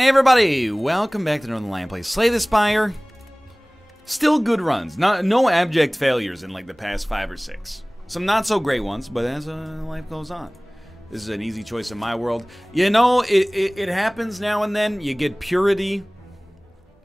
Hey everybody, welcome back to Northernlion Play Slay the Spire. Still good runs, not no abject failures in like the past five or six. Some not so great ones, but as uh, life goes on. This is an easy choice in my world. You know, it, it, it happens now and then. You get Purity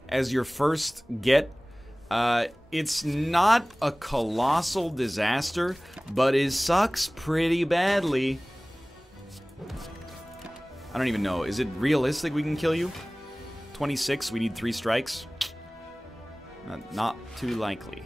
as your first get. Uh, it's not a colossal disaster, but it sucks pretty badly. I don't even know. Is it realistic we can kill you? 26, we need three strikes. Not, not too likely.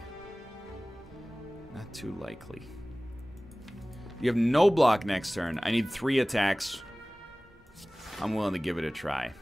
Not too likely. You have no block next turn. I need three attacks. I'm willing to give it a try.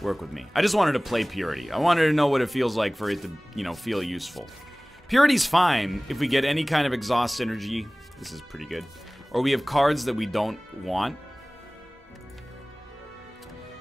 Work with me. I just wanted to play Purity. I wanted to know what it feels like for it to, you know, feel useful. Purity's fine if we get any kind of exhaust energy. This is pretty good. Or we have cards that we don't want.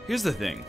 Here's the thing.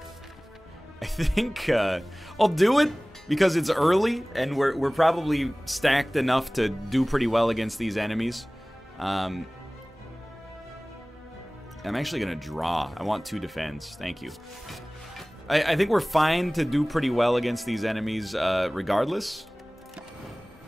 I think uh, I'll do it because it's early and we're, we're probably stacked enough to do pretty well against these enemies. Um, I'm actually going to draw. I want two defense. Thank you. I, I, think we're fine to do pretty well against these enemies uh, regardless.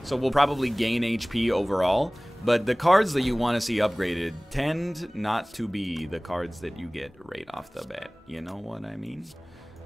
So we'll probably gain HP overall. But the cards that you want to see upgraded tend not to be the cards that you get right off the bat. You know what I mean?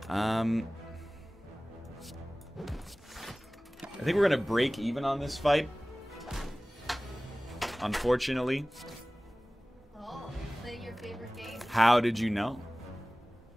Um, I think we're going to break even on this fight. Unfortunately. Oh, play your favorite game. How did you know?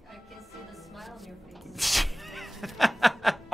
I can see the smile on your face.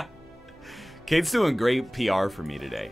Kate's doing great PR for me today.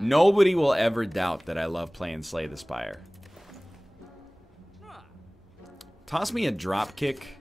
Nobody will ever doubt that I love playing Slay the Spire. Toss me a drop kick.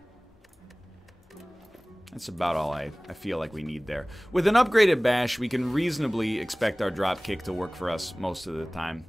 That's about all I, I feel like we need there. With an upgraded bash, we can reasonably expect our drop kick to work for us most of the time.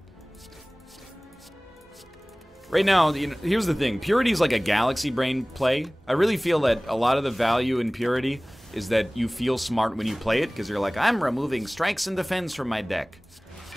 Right now, you know, here's the thing. Purity is like a galaxy brain play. I really feel that a lot of the value in Purity is that you feel smart when you play it, because you're like, I'm removing strikes and defense from my deck.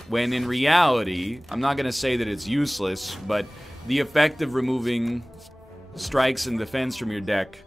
When in reality, I'm not going to say that it's useless, but the effect of removing strikes and defense from your deck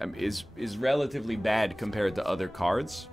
um, is, is relatively bad compared to other cards.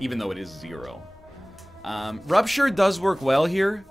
Even though it is zero. Um, Rupture does work well here,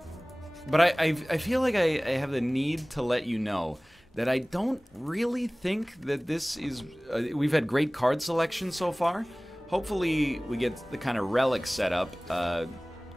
but I, I, I feel like I, I have the need to let you know that I don't really think that this is... Uh, we've had great card selection so far. Hopefully we get the kind of relic setup uh,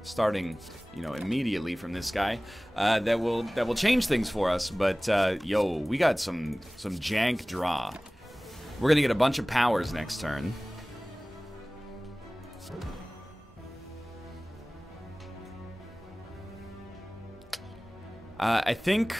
starting, you know, immediately from this guy, uh, that will that will change things for us. But uh, yo, we got some some jank draw. We're gonna get a bunch of powers next turn. Uh, I think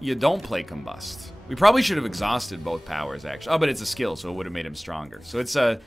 you don't play Combust. We probably should have exhausted both powers, actually. Oh, but it's a skill, so it would have made him stronger. So it's a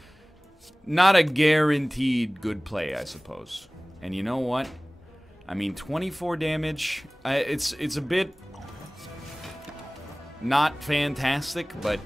not a guaranteed good play, I suppose. And you know what? I mean, 24 damage. It's it's a bit not fantastic, but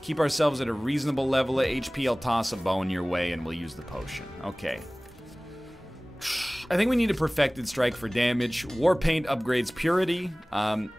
keep ourselves at a reasonable level of HP. I'll toss a bone your way, and we'll use the potion. Okay. I think we need a Perfected Strike for damage. War Paint upgrades Purity. Um,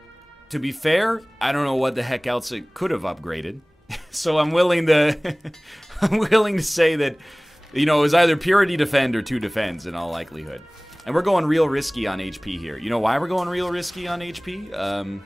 to be fair, I don't know what the heck else it could have upgraded. so I'm willing to I'm willing to say that you know, it was either Purity Defend or 2 Defends in all likelihood. And we're going real risky on HP here. You know why we're going real risky on HP? Um,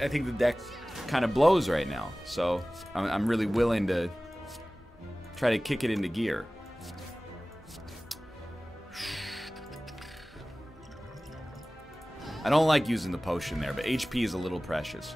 I think the deck kind of blows right now. So I'm, I'm really willing to try to kick it into gear. I don't like using the potion there, but HP is a little precious.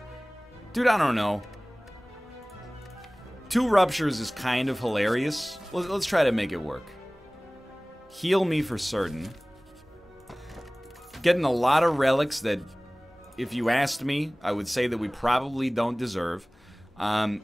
Dude, I don't know. Two ruptures is kind of hilarious. Let's try to make it work. Heal me for certain. Getting a lot of relics that, if you asked me, I would say that we probably don't deserve. Um,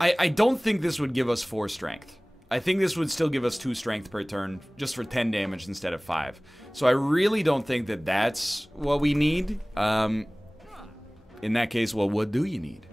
I, I don't think this would give us 4 strength. I think this would still give us 2 strength per turn, just for 10 damage instead of 5. So I really don't think that that's what we need. Um, in that case, well, what do you need?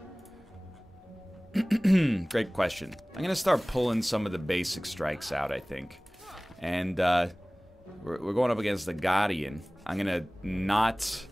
Great question. I'm going to start pulling some of the basic strikes out, I think. And uh, We're, we're going up against the Guardian. I'm gonna not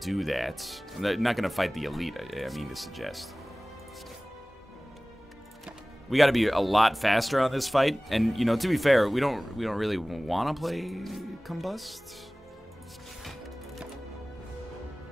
do that. I'm not- not gonna fight the Elite, I, I mean to suggest. We gotta be a lot faster on this fight, and, you know, to be fair, we don't we don't really want to play Combust.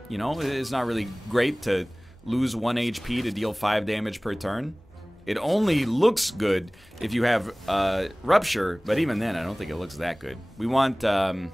You know, it's not really great to lose 1 HP to deal 5 damage per turn. It only looks good if you have uh, Rupture, but even then, I don't think it looks that good. We want, um,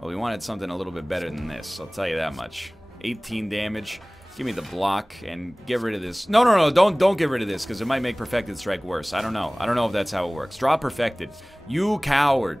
well, we wanted something a little bit better than this, I'll tell you that much. 18 damage. Give me the block and get rid of this. No, no, no, don't don't get rid of this because it might make Perfected Strike worse. I don't know. I don't know if that's how it works. Draw Perfected. You coward.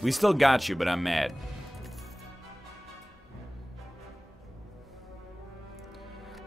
We still got you, but I'm mad.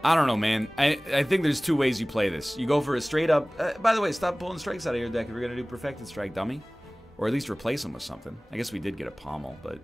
I don't know, man. I, I think there's two ways you play this. You go for a straight up... Uh, by the way, stop pulling strikes out of your deck if you're going to do Perfected Strike, dummy. Or at least replace them with something. I guess we did get a Pommel, but...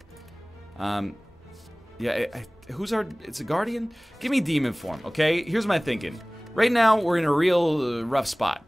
Um, yeah, I, I, who's our... It's a Guardian? Give me Demon Form, okay? Here's my thinking. Right now, we're in a real uh, rough spot.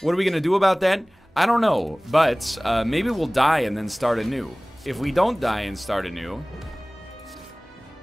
What are we going to do about that? I don't know, but uh, maybe we'll die and then start anew. If we don't die and start anew,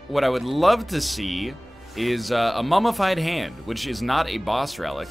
what I would love to see is uh, a mummified hand, which is not a boss relic,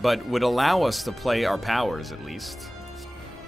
but would allow us to play our powers at least.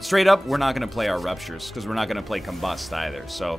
Straight up, we're not going to play our ruptures because we're not going to play combust either. So,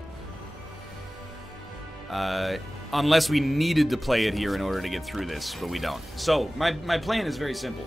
uh, unless we needed to play it here in order to get through this, but we don't. So my my plan is very simple: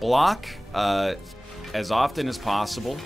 block uh, as often as possible.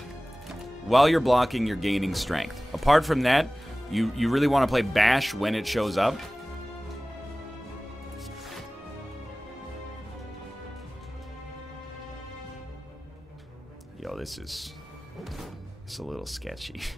While you're blocking, you're gaining strength. Apart from that, you, you really want to play Bash when it shows up. This is... It's a little sketchy.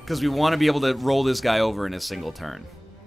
Because we want to be able to roll this guy over in a single turn.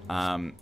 Um,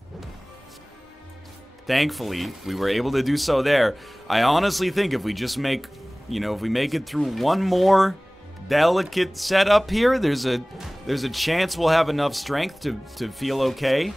thankfully, we were able to do so there. I honestly think if we just make you know, if we make it through one more delicate setup here, there's a there's a chance we'll have enough strength to, to feel okay.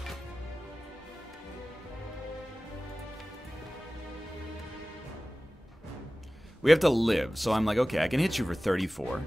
We have to live, so I'm like, okay, I can hit you for 34.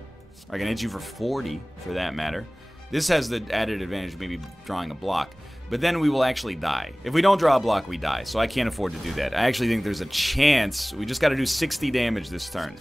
I can hit you for 40, for that matter. This has the added advantage of maybe drawing a block. But then we will actually die. If we don't draw a block, we die. So I can't afford to do that. I actually think there's a chance. We just got to do 60 damage this turn.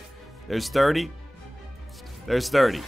There's 30. There's 30.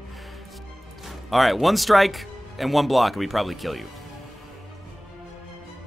Alright, one strike and one block, and we probably kill you.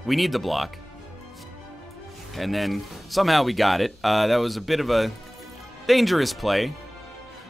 We need the block. And then somehow we got it. Uh, that was a bit of a dangerous play.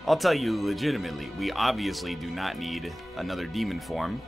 I'll tell you legitimately, we obviously do not need another demon form.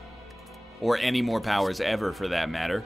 Or any more powers ever, for that matter.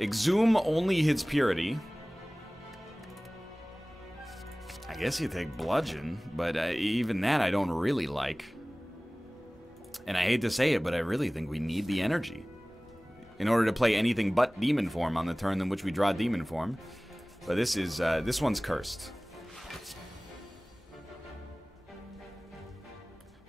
Exhume only hits Purity. I guess you take Bludgeon, but uh, even that I don't really like. And I hate to say it, but I really think we need the energy. In order to play anything but Demon Form on the turn in which we draw Demon Form. But this is, uh, this one's cursed.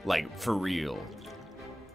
Like, for real.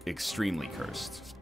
Extremely cursed.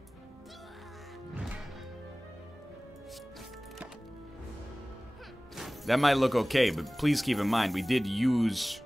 That might look okay, but please keep in mind, we did use...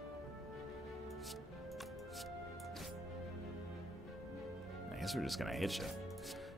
I guess we're just gonna hit you.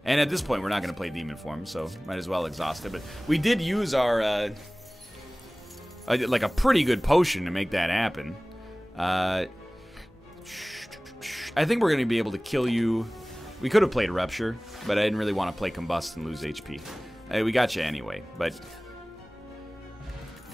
And at this point, we're not gonna play Demon Form, so might as well exhaust it. But we did use our, uh... Like a pretty good potion to make that happen. Uh... I think we're gonna be able to kill you... We could have played Rupture, but I didn't really want to play Combust and lose HP. Uh, we got you anyway, but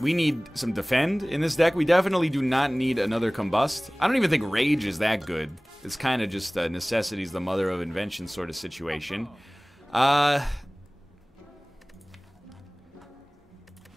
we need some defend in this deck. We definitely do not need another combust. I don't even think rage is that good. It's kind of just a necessity's the mother of invention sort of situation. Uh,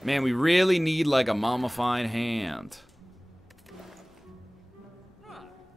man, we really need like a mummified hand.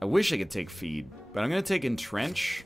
I wish I could take feed, but I'm to take entrench.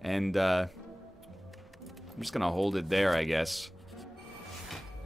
And uh, I'm just to hold it there, I guess.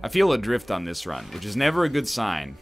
I feel adrift on this run, which is never a good sign.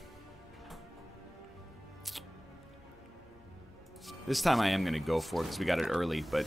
This time I am going to go for it because we got it early, but...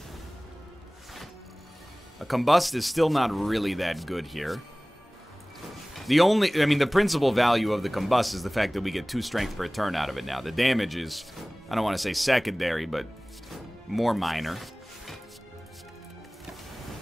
A Combust is still not really that good here. The only, I mean, the principal value of the Combust is the fact that we get two strength per turn out of it now. The damage is, I don't want to say secondary, but more minor.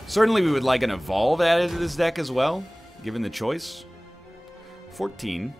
Certainly we would like an Evolve added to this deck as well, given the choice. 14,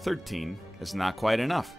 13 is not quite enough.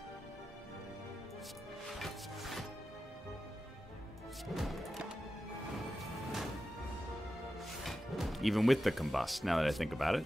Even with the combust, now that I think about it.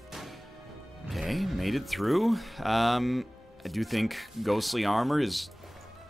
Okay, made it through. Um, I do think ghostly armor is,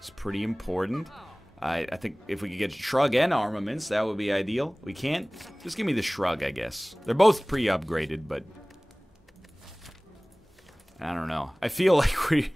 is pretty important. I, I think if we could get shrug and armaments, that would be ideal. We can't. Just give me the shrug, I guess. They're both pre-upgraded, but I don't know. I feel like we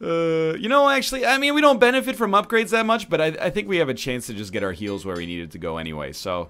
uh, you know, actually, I mean, we don't benefit from upgrades that much, but I, I think we have a chance to just get our heals where we needed to go anyway. So,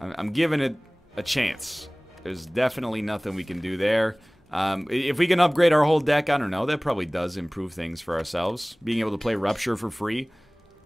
I'm, I'm giving it a chance. There's definitely nothing we can do there. Um, if we can upgrade our whole deck, I don't know, that probably does improve things for ourselves. Being able to play Rupture for free.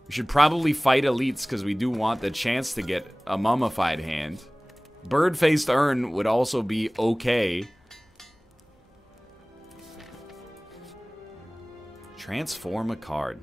We should probably fight Elites because we do want the chance to get a Mummified hand. Bird-Faced Urn would also be okay. Transform a card.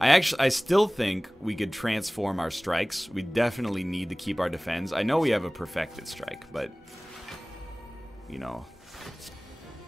I actually, I still think we could transform our strikes. We definitely need to keep our defense. I know we have a perfected strike, but, you know,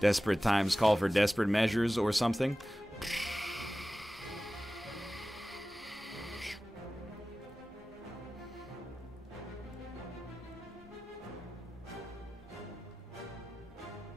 desperate times call for desperate measures or something.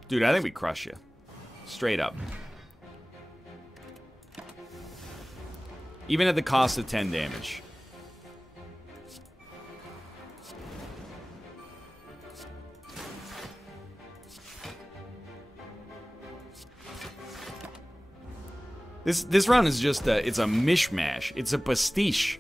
Dude, I think we crush you. Straight up. Even at the cost of 10 damage. This this run is just a, it's a mishmash. It's a pastiche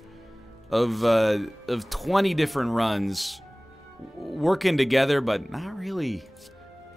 of uh, of 20 different runs working together, but not really.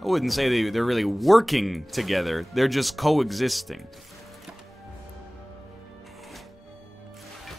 I wouldn't say they, they're really working together. They're just coexisting.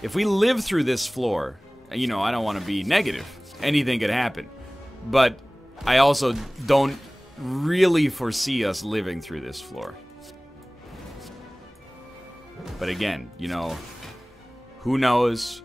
If we live through this floor, you know, I don't want to be negative. Anything could happen. But I also don't really foresee us living through this floor. But again, you know, who knows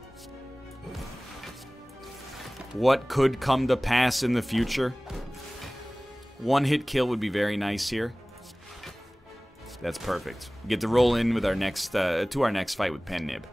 what could come to pass in the future? One hit kill would be very nice here. That's perfect. get to roll in with our next uh, to our next fight with Pen Nib.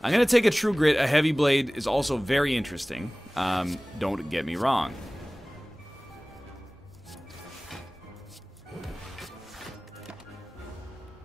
I'm going to take a True Grit. A Heavy Blade is also very interesting. Um, don't get me wrong.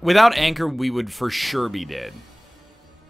Without Anchor, we would for sure be dead.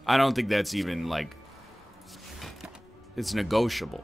I don't think that's even, like... It's negotiable.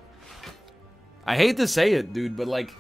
I hate to say it, dude, but, like...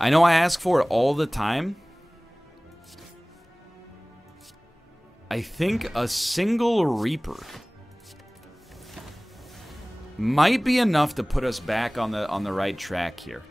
I know I ask for it all the time. I think a single Reaper might be enough to put us back on the on the right track here.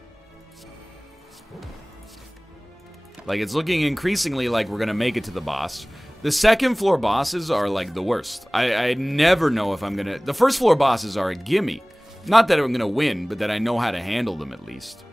Like, it's looking increasingly like we're gonna make it to the boss. The second floor bosses are, like, the worst. I, I never know if I'm gonna... The first floor bosses are a gimme. Not that I'm gonna win, but that I know how to handle them, at least.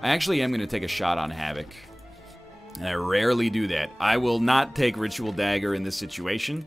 I actually am gonna take a shot on Havoc. And I rarely do that. I will not take Ritual Dagger in this situation.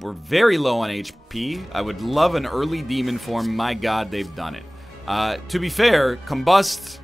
We're very low on HP. I would love an early demon form. My god, they've done it. Uh, to be fair, Combust...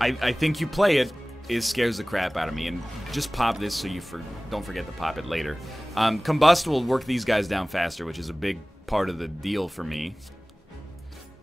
I, I think you play it, it scares the crap out of me. And just pop this so you for, don't forget to pop it later. Um, Combust will work these guys down faster, which is a big part of the deal for me.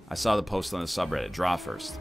I saw the post on the subreddit. Draw first.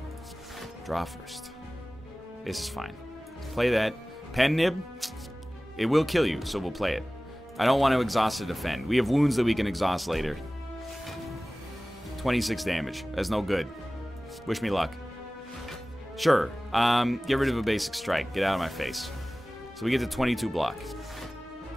Draw first. This is fine. Play that. Pen nib. It will kill you, so we'll play it. I don't want to exhaust to defend. We have wounds that we can exhaust later. 26 damage. That's no good. Wish me luck. Sure. Um, get rid of a basic strike. Get out of my face. So we get to 22 block.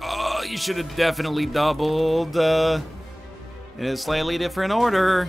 Oh, you should have definitely doubled uh, in a slightly different order.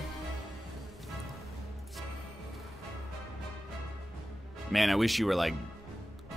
Man, I wish you were, like,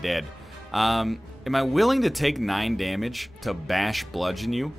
dead. Um, Am I willing to take 9 damage to bash bludgeon you?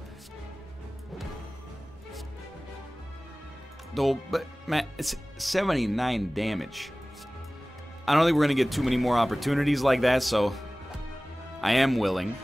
Though, but, man, it's 79 damage. I don't think we're going to get too many more opportunities like that, so I am willing.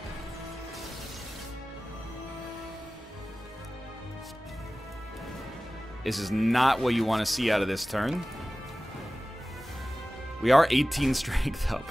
This is not what you want to see out of this turn. We are 18 strength up.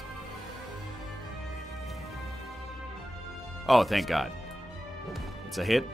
Oh, thank God. It's a hit.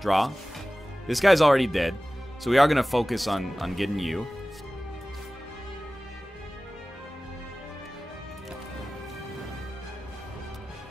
Draw. This guy's already dead. So we are going to focus on, on getting you.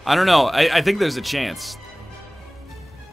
I don't know. I, I think there's a chance.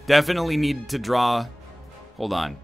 Definitely need to draw... Hold on.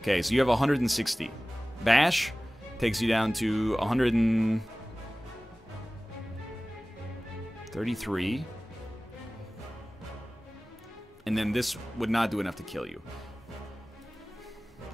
Okay, so you have 160. Bash takes you down to 133. And then this would not do enough to kill you.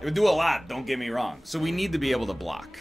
It would do a lot, don't get me wrong. So we need to be able to block.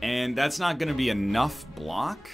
And that's not going to be enough block.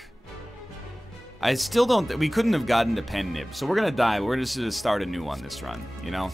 I still don't... we couldn't have gotten to Pen Nib. So we're going to die. We're just going to start a new one this run, you know?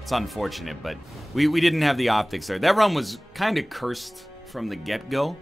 It's unfortunate, but we, we didn't have the optics there. That run was kind of cursed from the get-go.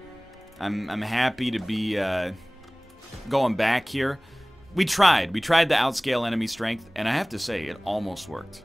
I'm, I'm happy to be uh, going back here. We tried. We tried to outscale enemy strength, and I have to say, it almost worked.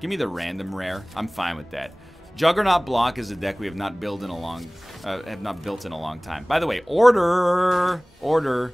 Give me the random rare. I'm fine with that. Juggernaut block is a deck we have not built in a long, uh, have not built in a long time. By the way, order, order.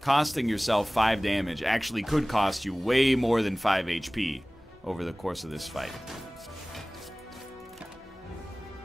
Costing yourself five damage actually could cost you way more than five HP over the course of this fight.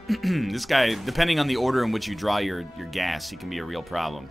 this guy, depending on the order in which you draw your your gas, he can be a real problem.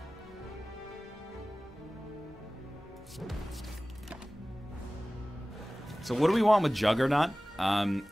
So what do we want with Juggernaut? Um,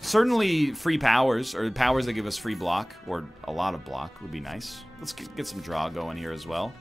certainly free powers, or powers that give us free block, or a lot of block would be nice. Let's get, some draw going here as well.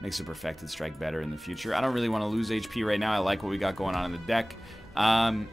Makes a Perfected Strike better in the future. I don't really want to lose HP right now. I like what we got going on in the deck. Um,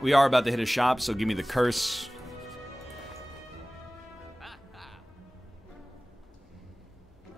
we are about to hit a shop, so give me the Curse.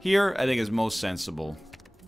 Here, I think is most sensible.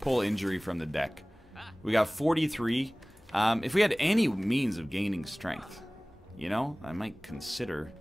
Pull Injury from the deck. We got 43. Um, if we had any means of gaining strength, you know, I might consider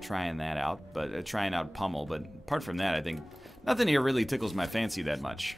trying that out, but uh, trying out Pummel. But apart from that, I think nothing here really tickles my fancy that much.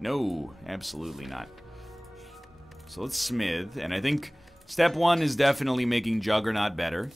No, absolutely not. So let's smith, and I think step one is definitely making Juggernaut better.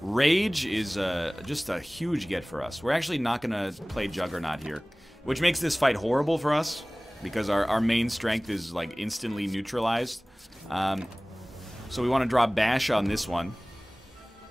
Rage is uh, just a huge get for us. We're actually not going to play Juggernaut here, which makes this fight horrible for us because our, our main strength is like instantly neutralized. Um, so we want to draw Bash on this one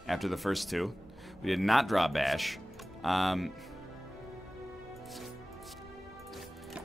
after the first two. We did not draw Bash. Um,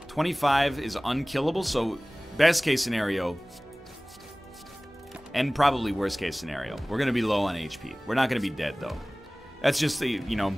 25 is unkillable, so best case scenario, and probably worst case scenario, we're going to be low on HP. We're not going to be dead, though. That's just the, you know,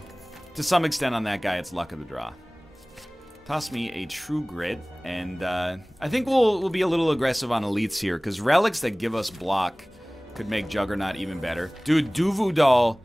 to some extent on that guy, it's luck of the draw. Toss me a True Grit, and uh, I think we'll, we'll be a little aggressive on elites here, because relics that give us block could make Juggernaut even better. Dude, Dool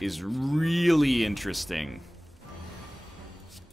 is really interesting.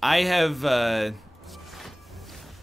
I have, uh,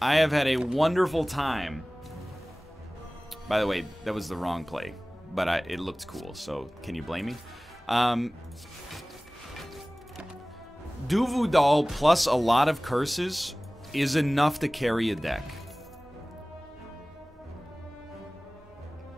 I have had a wonderful time. By the way, that was the wrong play, but I, it looked cool, so can you blame me? Um, Du-Vu plus a lot of curses is enough to carry a deck.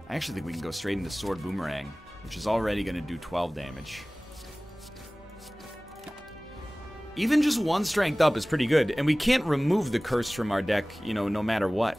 I actually think we can go straight into Sword Boomerang, which is already going to do 12 damage. Even just one strength up is pretty good, and we can't remove the curse from our deck, you know, no matter what.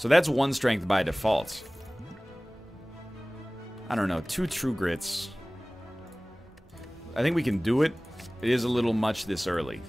So that's one strength by default. I don't know, two True Grits. I think we can do it. It is a little much this early.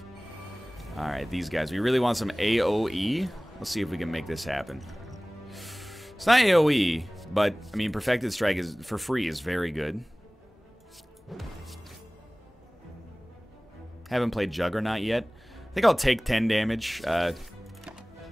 Alright, these guys. We really want some AoE. Let's see if we can make this happen. It's not AoE, but, I mean, Perfected Strike is for free is very good. Haven't played Juggernaut yet. I think I'll take 10 damage, uh,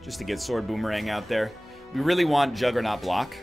just to get Sword Boomerang out there. We really want Juggernaut block.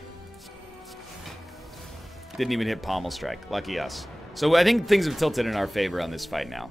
Didn't even hit pommel strike. Lucky us. So I think things have tilted in our favor on this fight now.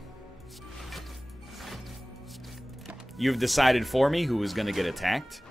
You've decided for me who is going to get attacked.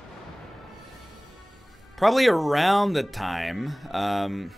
Probably around the time um,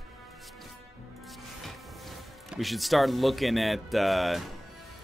we should start looking at uh,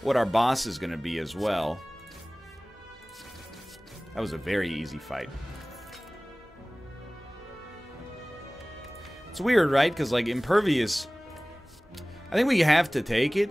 what our boss is going to be as well. That was a very easy fight. It's weird, right? Because, like, Impervious... I think we have to take it.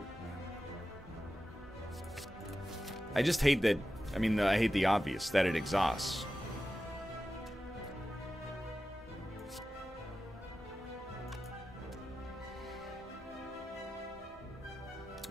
I just hate that... I mean, I hate the obvious, that it exhausts.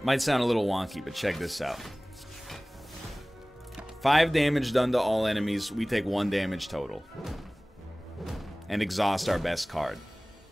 Might sound a little wonky, but check this out. Five damage done to all enemies. We take one damage total. And exhaust our best card.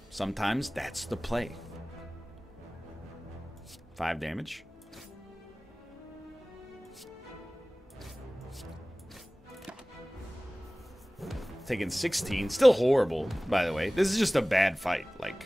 Sometimes that's the play. Five damage. Taking 16. Still horrible, by the way. This is just a bad fight. Like,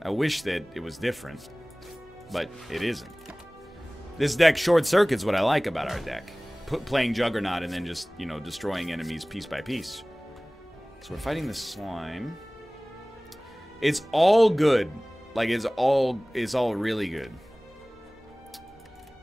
I wish that it was different, but it isn't. This deck short circuits what I like about our deck. Put, playing Juggernaut and then just, you know, destroying enemies piece by piece. So we're fighting the slime. It's all good. Like, it's all, it's all really good.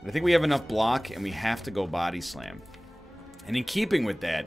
But I think we have enough block, and we have to go body slam. And in keeping with that,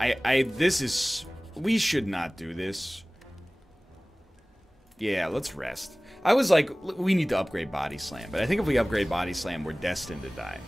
I, I, this is, we should not do this. Yeah, let's rest. I was like, we need to upgrade Body Slam. But I think if we upgrade Body Slam, we're destined to die.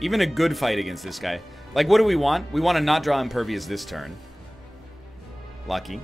Even a good fight against this guy. Like, what do we want? We want to not draw Impervious this turn. Lucky.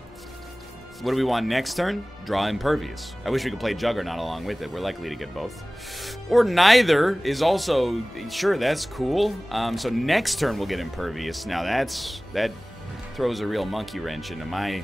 What do we want next turn? Draw Impervious. I wish we could play Juggernaut along with it. We're likely to get both. Or neither is also... Sure, that's cool. Um, so next turn we'll get Impervious. Now that's... That throws a real monkey wrench into my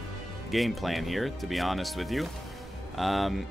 game plan here, to be honest with you. Um,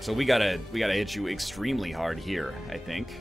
so we gotta we gotta hit you extremely hard here, I think.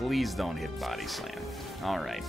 Please don't hit body slam. All right.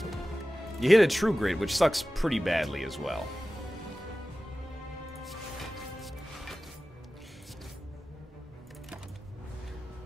You hit a true Grit, which sucks pretty badly as well.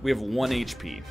We have one HP.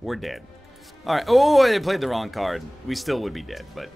We're dead. Alright. Oh, I played the wrong card. We still would be dead, but...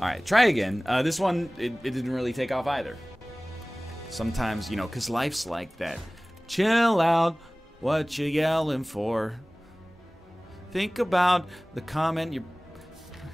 Alright, try again. Uh, this one, it, it didn't really take off either. Sometimes, you know, because life's like that. Chill out. What you yelling for? Think about the comment you're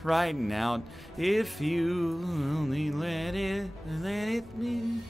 writing out. If you only let it, let it be.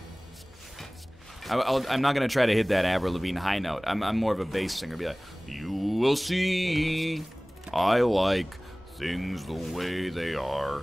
I, am not gonna try to hit that Avril Lavigne high note. I'm, I'm more of a bass singer. Be like, you will see. I like things the way they are.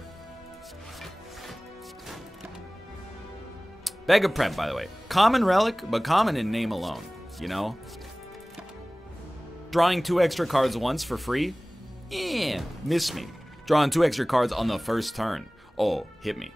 Bag Prep, by the way. Common relic, but common in name alone, you know? Drawing two extra cards once for free? Yeah, miss me. Drawing two extra cards on the first turn. Oh, hit me.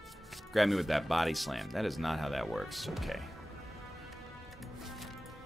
Grab me with that body slam. That is not how that works. Okay.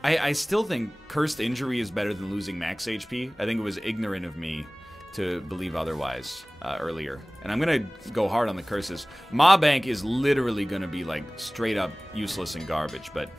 I, I still think Cursed Injury is better than losing max HP. I think it was ignorant of me to believe otherwise uh, earlier. And I'm to go hard on the curses. Maw Bank is literally to be like straight up useless and garbage, but...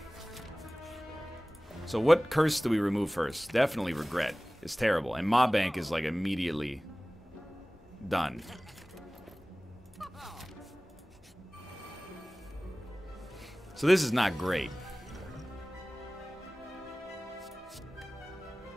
So what curse do we remove first? Definitely Regret. It's terrible. And Maw Bank is like immediately done. So this is not great.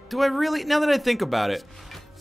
Do I really, now that I think about it,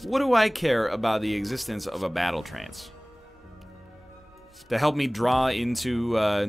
what do I care about the existence of a battle trance? To help me draw into uh,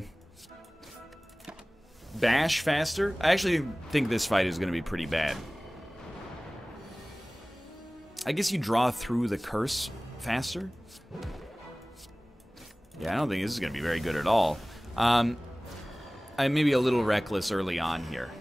Bash faster? I actually think this fight is going to be pretty bad. I guess you draw through the curse faster? Yeah, I don't think this is going to be very good at all. Um, I may be a little reckless early on here.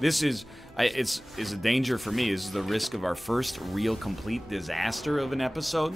This is... I, it's is a danger for me. Is the risk of our first real complete disaster of an episode.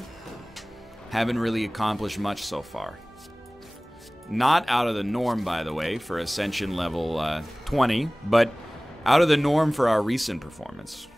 Haven't really accomplished much so far. Not out of the norm, by the way, for Ascension level uh, 20, but Out of the norm for our recent performance.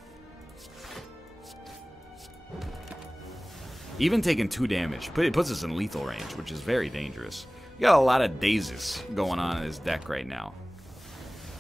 Even taking two damage, it puts us in lethal range, which is very dangerous. We got a lot of dazes going on in this deck right now.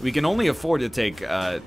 We can only afford to take, uh...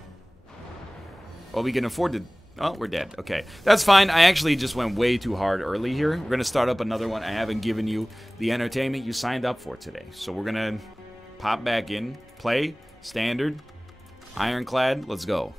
Well, we can afford to... Oh, we're dead. Okay. That's fine. I actually just went way too hard early here. We're going to start up another one. I haven't given you the entertainment you signed up for today. So we're going to pop back in, play, standard, ironclad. Let's go.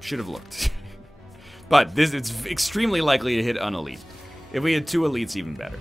Should have looked. but this it's extremely likely to hit unelite. If we had two elites, even better.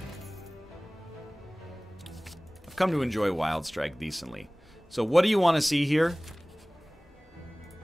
I've come to enjoy Wild Strike decently. So what do you want to see here?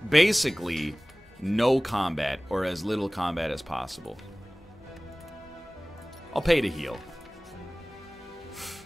Basically, no combat, or as little combat as possible. I'll pay to heal.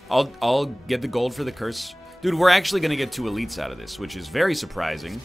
I'll, I'll get the gold for the curse. Dude, we're actually going to get two elites out of this, which is very surprising.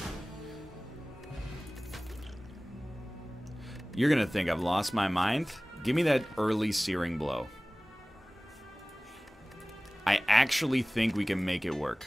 You're going to think I've lost my mind? Give me that early Searing Blow. I actually think we can make it work.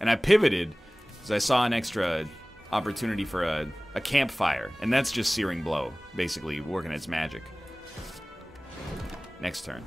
And I pivoted because I saw an extra opportunity for a, a campfire. And that's just Searing Blow, basically working its magic. Next turn.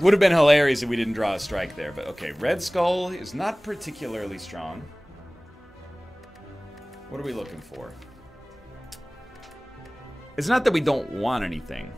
Would have been hilarious if we didn't draw a strike there, but okay. Red Skull is not particularly strong. What are we looking for? It's not that we don't want anything.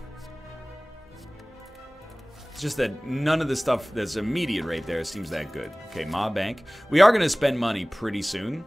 Just that none of the stuff that's immediate right there seems that good. Okay, Maw Bank. We are going to spend money pretty soon.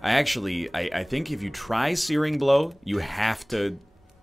I actually, I, I think if you try Searing Blow, you have to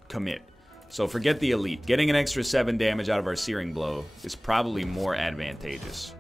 commit. So forget the Elite. Getting an extra 7 damage out of our Searing Blow is probably more advantageous.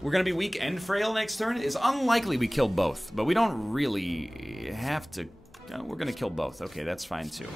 We're going to be weak and frail next turn? It's unlikely we kill both, but we don't really have to... No, we're going to kill both. Okay, that's fine too.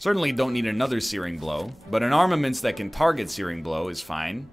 Certainly don't need another Searing Blow, but an armaments that can target Searing Blow is fine.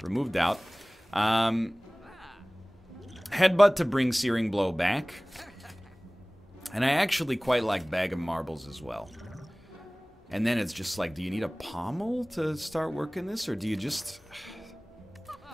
Removed out. Um, headbutt to bring Searing Blow back. And I actually quite like Bag of Marbles as well. And then it's just like, do you need a pommel to start working this? Or do you just...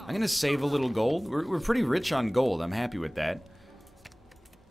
I'm going to save a little gold. We're, we're pretty rich on gold. I'm happy with that.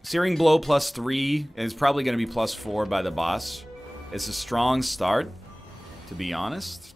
Searing Blow plus 3 is probably going to be plus 4 by the boss. It's a strong start, to be honest.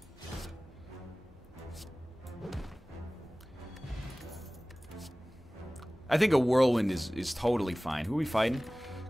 I think a Whirlwind is, is totally fine. Who are we fighting?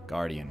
Guardian.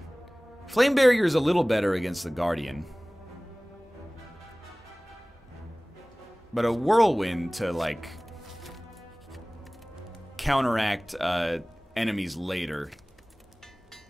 Flame Barrier is a little better against the Guardian. But a Whirlwind to, like, counteract uh, enemies later.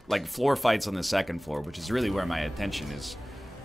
Like, floor fights on the second floor, which is really where my attention is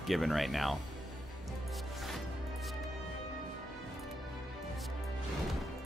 given right now.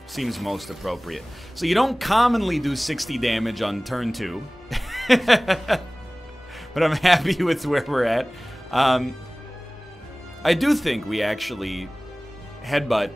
Seems most appropriate. So you don't commonly do 60 damage on turn 2. but I'm happy with where we're at. Um, I do think we actually headbutt.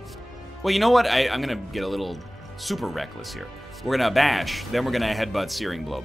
Well, you know what? I, I'm going to get a little super reckless here. We're going to bash, then we're going to headbutt Searing Blow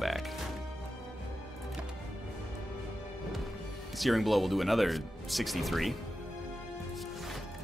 Searing Blow will do another 63.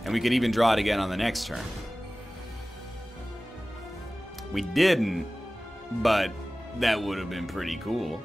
And we could even draw it again on the next turn. We didn't, but that would have been pretty cool.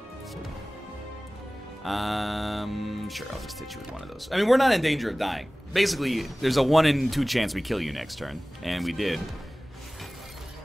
Um, sure, I'll just hit you with one of those. I mean, we're not in danger of dying. Basically, there's a 1 in 2 chance we kill you next turn, and we did.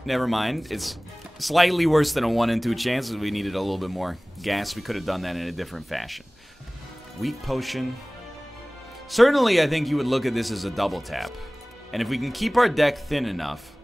Never mind, it's slightly worse than a 1 in 2 chance, we needed a little bit more gas. We could have done that in a different fashion. Weak potion. Certainly, I think you would look at this as a double tap. And if we can keep our deck thin enough,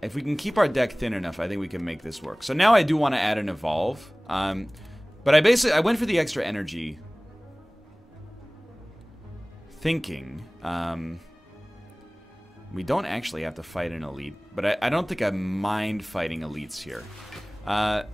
if we can keep our deck thin enough, I think we can make this work. So now I do want to add an evolve. Um, but I basically, I went for the extra energy. Thinking, um, we don't actually have to fight an elite. But I, I don't think I mind fighting elites here. Uh,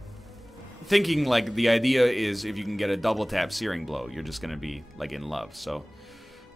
thinking, like, the idea is if you can get a double tap Searing Blow, you're just to be, like, in love. So,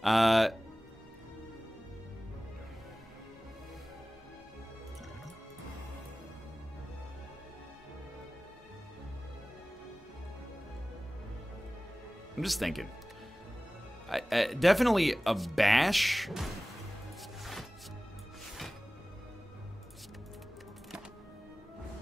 uh, I'm just thinking. I, I, definitely a bash.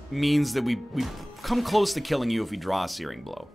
Means that we, we come close to killing you if we draw a Searing Blow.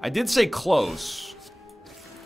I did say close.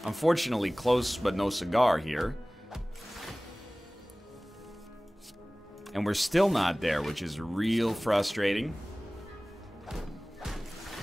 Unfortunately, close but no cigar here. And we're still not there, which is real frustrating.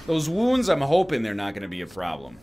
Those wounds, I'm hoping they're not going to be a problem.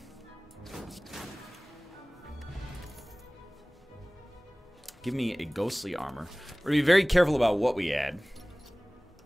Give me a ghostly armor. We're going to be very careful about what we add.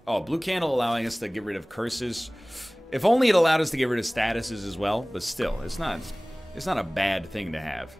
Oh, blue candle allowing us to get rid of curses. If only it allowed us to get rid of statuses as well, but still, it's not it's not a bad thing to have.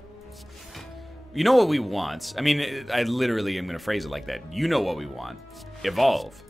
You know what we want. I mean, I literally am going to phrase it like that. You know what we want. Evolve.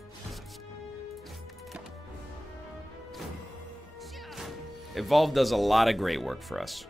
Evolve does a lot of great work for us.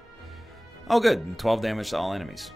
Oh, good. 12 damage to all enemies.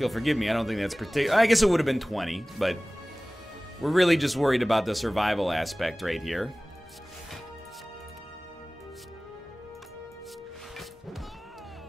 You'll forgive me, I don't think that's particular. I guess it would have been 20, but we're really just worried about the survival aspect right here.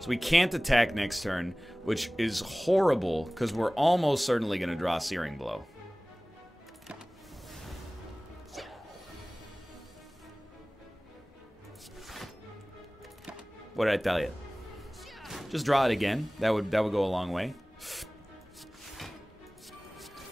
So we can't attack next turn, which is horrible, because we're almost certainly going to draw Searing Blow. What did I tell you? Just draw it again. That would that would go a long way.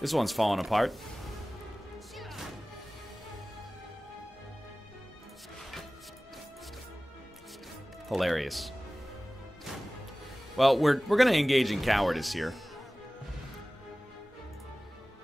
This one's falling apart. Hilarious. Well, we're, we're going to engage in cowardice here.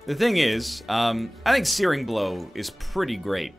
The thing is, um, I think Searing Blow is pretty great.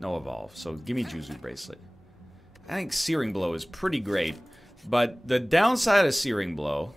No evolve, so give me Juzu Bracelet. I think Searing Blow is pretty great, but the downside of Searing Blow...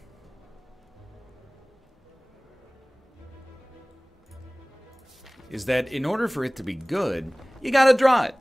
is that in order for it to be good, you gotta draw it.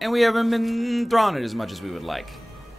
And we haven't been drawing it as much as we would like.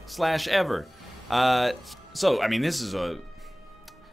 Slash ever. Uh, so, I mean, this is a...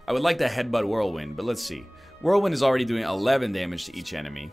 I would like to headbutt Whirlwind, but let's see. Whirlwind is already doing 11 damage to each enemy.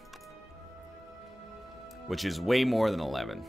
Which is way more than 11.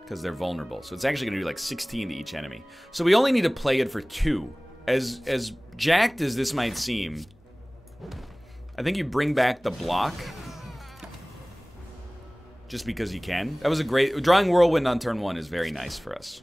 Because they're vulnerable. So it's actually going to do like 16 to each enemy. So we only need to play it for 2. As, as jacked as this might seem, I think you bring back the block just because you can. That was a great... Drawing Whirlwind on turn one is very nice for us.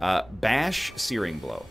Uh, bash Searing Blow.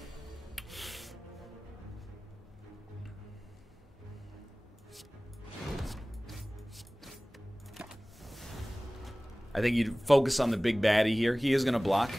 I think you'd focus on the big baddie here. He is going to block.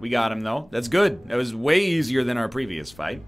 We got him, though. That's good. That was way easier than our previous fight.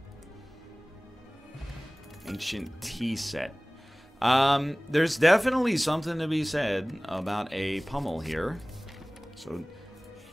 Ancient tea set. Um, there's definitely something to be said about a pummel here. So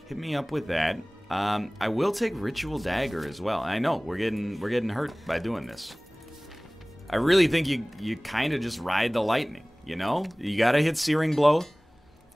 hit me up with that. Um, I will take Ritual Dagger as well. I know we're getting we're getting hurt by doing this. I really think you you kind of just ride the lightning. You know, you gotta hit Searing Blow.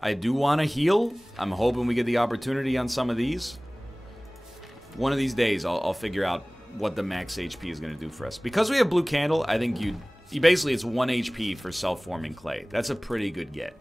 I do want to heal. I'm hoping we get the opportunity on some of these. One of these days, I'll, I'll figure out what the max HP is going to do for us. Because we have Blue Candle, I think you you basically it's 1 HP for self-forming clay. That's a pretty good get.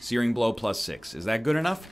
Searing Blow plus 6. Is that good enough?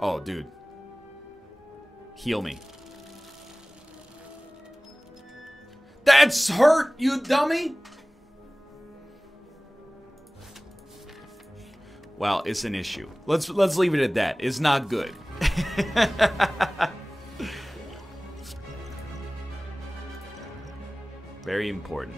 Oh, dude. Heal me. That's hurt, you dummy! Well, it's an issue. Let's let's leave it at that. It's not good. Very important.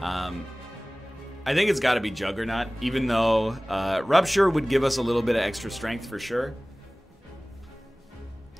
Um, I think it's got to be Juggernaut, even though uh, Rupture would give us a little bit of extra strength for sure.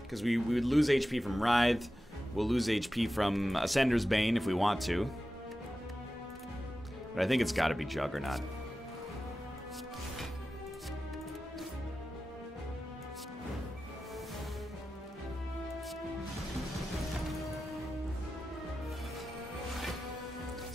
Because we, we would lose HP from Writhe. We'll lose HP from Ascender's Bane if we want to. But I think it's got to be Juggernaut.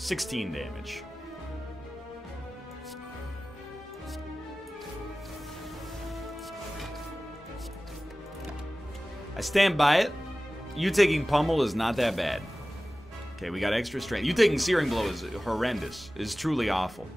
Sixteen damage. I stand by it. You taking pummel is not that bad. Okay, we got extra strength. You taking searing blow is horrendous. Is truly awful.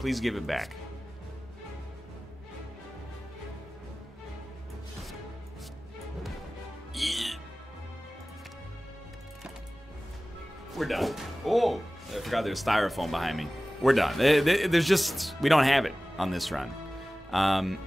Please give it back. There's styrofoam behind me. We're done. There's just we don't have it on this run. Um,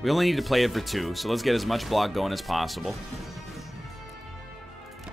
we only need to play it for two, so let's get as much block going as possible.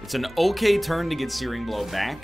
It's an okay turn to get Searing Blow back.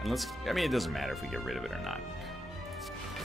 And let's, I mean, it doesn't matter if we get rid of it or not.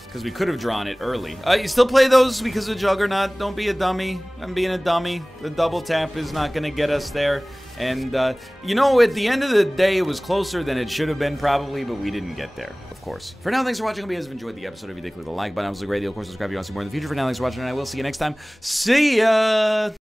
Because we could have drawn it early. Uh, you still play those because of Juggernaut. Don't be a dummy. I'm being a dummy. The double tap is not going to get us there. And, uh, you know, at the end of the day, it was closer than it should have been probably, but we didn't get there, of course. For now, thanks for watching. I hope you guys have enjoyed the episode. If you did, click the like button. It was a great deal. Of course, subscribe if you want to see more in the future. For now, thanks for watching, and I will see you next time. See ya!